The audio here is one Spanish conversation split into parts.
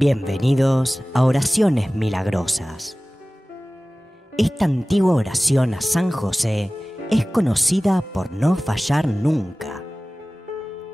Bienvenidos a Oraciones Milagrosas. Esta antigua oración a San José es conocida por no fallar nunca.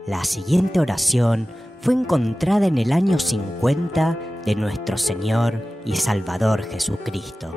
La siguiente oración fue encontrada en el año 50 de nuestro Señor y Salvador Jesucristo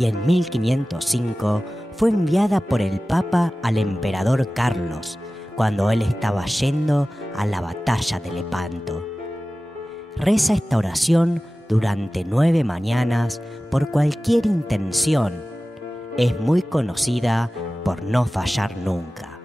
y en 1505 fue enviada por el Papa al emperador Carlos cuando él estaba yendo a la batalla de Lepanto. Reza esta oración durante nueve mañanas por cualquier intención. Es muy conocida por no fallar nunca.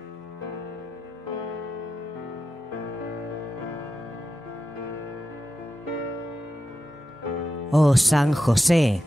Oh San José,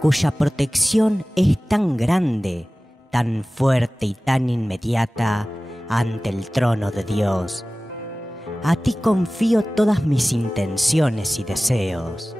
cuya protección es tan grande, tan fuerte y tan inmediata ante el trono de Dios a ti confío todas mis intenciones y deseos.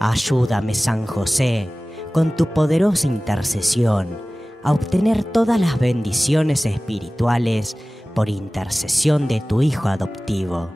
Ayúdame, San José, con tu poderosa intercesión, a obtener todas las bendiciones espirituales por intercesión de tu Hijo adoptivo,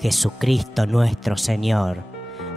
Jesucristo nuestro Señor,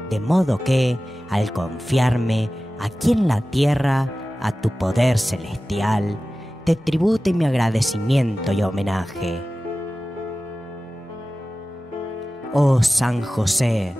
de modo que, al confiarme aquí en la tierra a tu poder celestial, te tribute mi agradecimiento y homenaje Oh San José,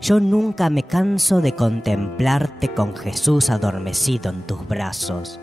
yo nunca me canso de contemplarte con Jesús adormecido en tus brazos.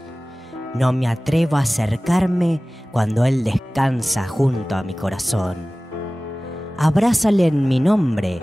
No me atrevo a acercarme cuando Él descansa junto a mi corazón. Abrázale en mi nombre,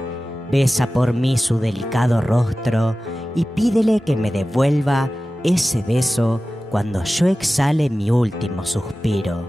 besa por mí su delicado rostro y pídele que me devuelva ese beso cuando yo exhale mi último suspiro.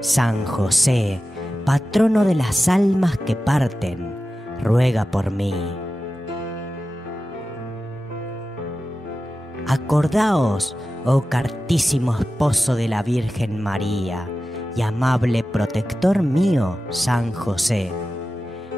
San José, patrono de las almas que parten, ruega por mí. Acordaos, oh cartísimo esposo de la Virgen María y amable protector mío, San José,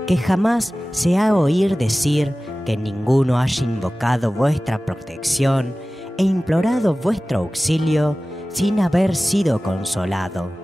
que jamás se ha oír decir que ninguno haya invocado vuestra protección e implorado vuestro auxilio sin haber sido consolado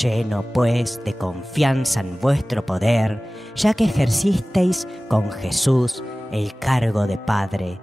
Lleno pues de confianza en vuestro poder, ya que ejercisteis con Jesús el cargo de Padre.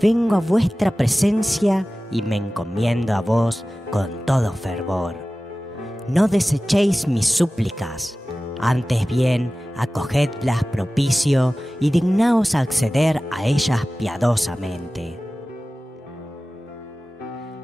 Vengo a vuestra presencia y me encomiendo a vos con todo fervor. No desechéis mis súplicas, antes bien acogedlas propicio y dignaos acceder a ellas piadosamente.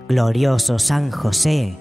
Glorioso San José,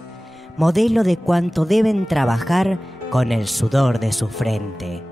modelo de cuanto deben trabajar con el sudor de su frente.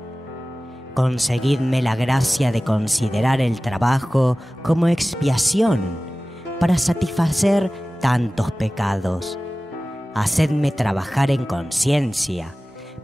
Conseguidme la gracia de considerar el trabajo como expiación para satisfacer tantos pecados. Hacedme trabajar en conciencia,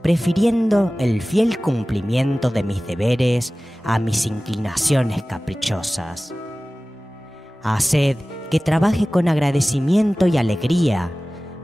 prefiriendo el fiel cumplimiento de mis deberes a mis inclinaciones caprichosas. Haced que trabaje con agradecimiento y alegría,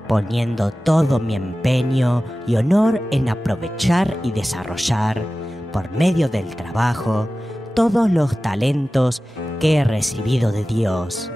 poniendo todo mi empeño y honor en aprovechar y desarrollar, por medio del trabajo, todos los talentos que he recibido de Dios.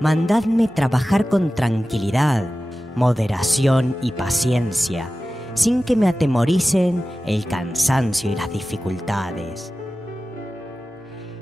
Mandadme trabajar con tranquilidad, moderación y paciencia, sin que me atemoricen el cansancio y las dificultades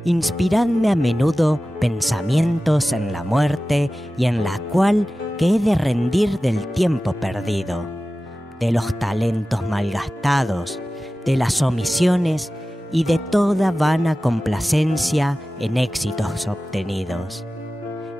inspiradme a menudo pensamientos en la muerte y en la cual que he de rendir del tiempo perdido, de los talentos malgastados, de las omisiones y de toda vana complacencia en éxitos obtenidos,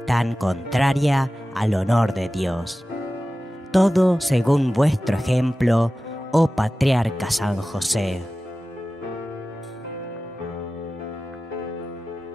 tan contraria al honor de Dios. Todo según vuestro ejemplo, oh patriarca San José.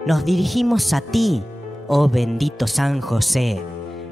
Nos dirigimos a ti, oh bendito San José,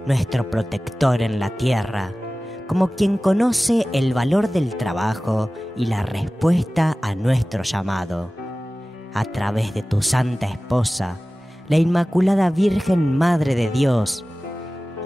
nuestro protector en la tierra, como quien conoce el valor del trabajo y la respuesta a nuestro llamado. A través de tu santa esposa, la Inmaculada Virgen Madre de Dios,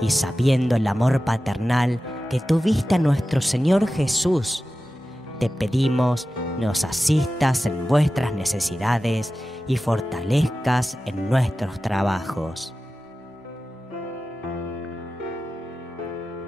y sabiendo el amor paternal que tuviste a nuestro Señor Jesús, te pedimos nos asistas en vuestras necesidades y fortalezcas en nuestros trabajos.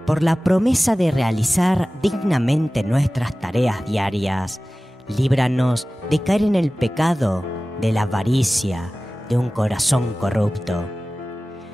por la promesa de realizar dignamente nuestras tareas diarias, líbranos de caer en el pecado, de la avaricia, de un corazón corrupto.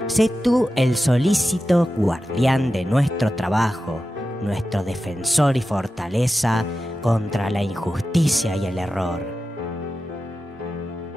Sé tú el solícito guardián de nuestro trabajo, nuestro defensor y fortaleza contra la injusticia y el error.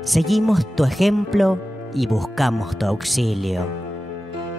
Seguimos tu ejemplo y buscamos tu auxilio.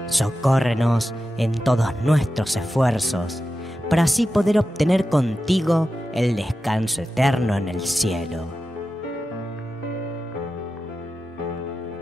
Socórrenos en todos nuestros esfuerzos, para así poder obtener contigo el descanso eterno en el cielo.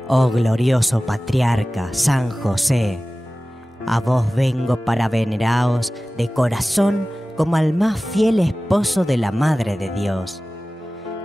Oh glorioso patriarca San José, a vos vengo para veneraos de corazón como al más fiel esposo de la Madre de Dios,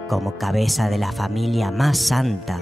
como cabeza de la familia más santa,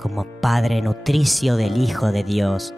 como Padre nutricio del Hijo de Dios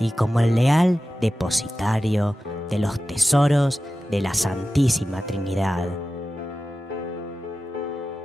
y como el leal depositario de los tesoros de la Santísima Trinidad.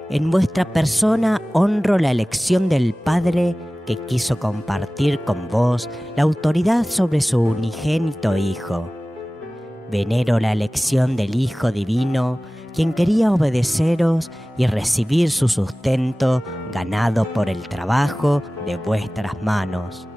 En vuestra persona honro la elección del Padre que quiso compartir con vos la autoridad sobre su unigénito Hijo. Venero la elección del Hijo Divino, quien quería obedeceros y recibir su sustento ganado por el trabajo de vuestras manos.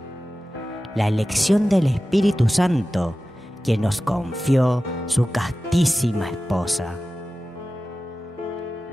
La elección del Espíritu Santo, quien os confió su castísima esposa.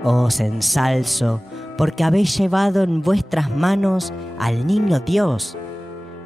Os ensalzo porque habéis llevado en vuestras manos al niño Dios,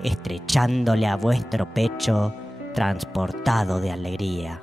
estrechándole a vuestro pecho, transportado de alegría.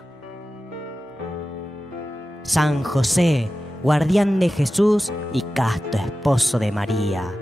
San José, guardián de Jesús y casto esposo de María,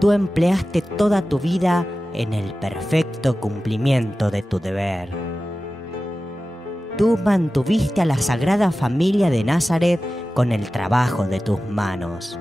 tú empleaste toda tu vida en el perfecto cumplimiento de tu deber. Tú mantuviste a la Sagrada Familia de Nazaret con el trabajo de tus manos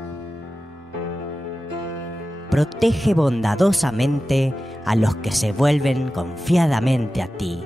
protege bondadosamente a los que se vuelven confiadamente a ti.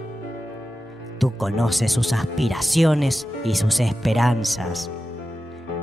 Tú conoces sus aspiraciones y sus esperanzas.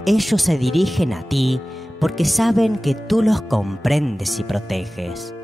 Ellos se dirigen a ti porque saben que tú los comprendes y proteges.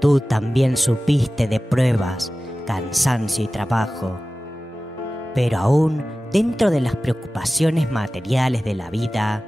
Tú también supiste de pruebas, cansancio y trabajo. Pero aún dentro de las preocupaciones materiales de la vida,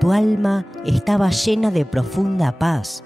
tu alma estaba llena de profunda paz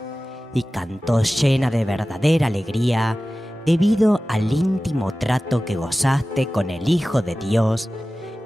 y cantó llena de verdadera alegría debido al íntimo trato que gozaste con el Hijo de Dios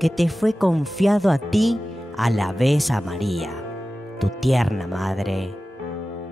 que te fue confiado a ti a la vez a María, tu tierna madre.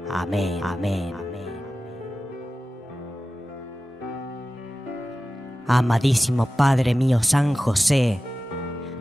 Amén, amén, amén. Amadísimo Padre mío San José,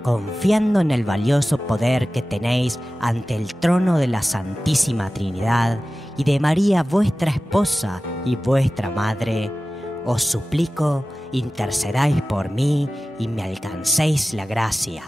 confiando en el valioso poder que tenéis ante el trono de la Santísima Trinidad y de María vuestra esposa y vuestra madre, os suplico intercedáis por mí y me alcancéis la gracia.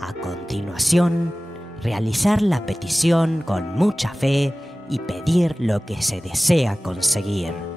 A continuación, realizar la petición con mucha fe y pedir lo que se desea conseguir.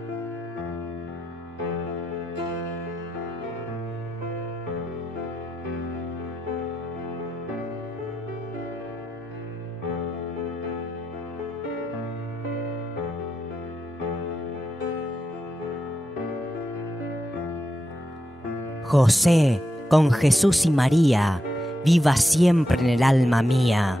José, con Jesús y María, viva siempre en el alma mía.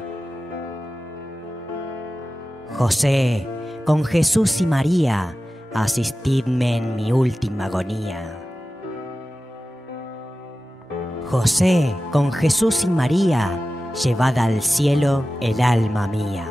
José, con Jesús y María, asistidme en mi última agonía. José, con Jesús y María, llevad al cielo el alma mía.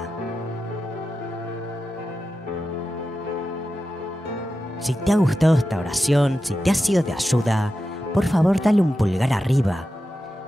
Si te ha gustado esta oración, si te ha sido de ayuda, por favor dale un pulgar arriba.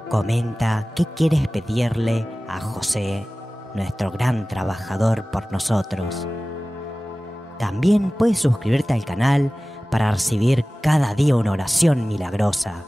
Comenta qué quieres pedirle a José, nuestro gran trabajador por nosotros. También puedes suscribirte al canal para recibir cada día una oración milagrosa.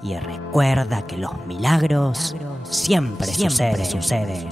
Y recuerda que los milagros siempre, siempre suceden.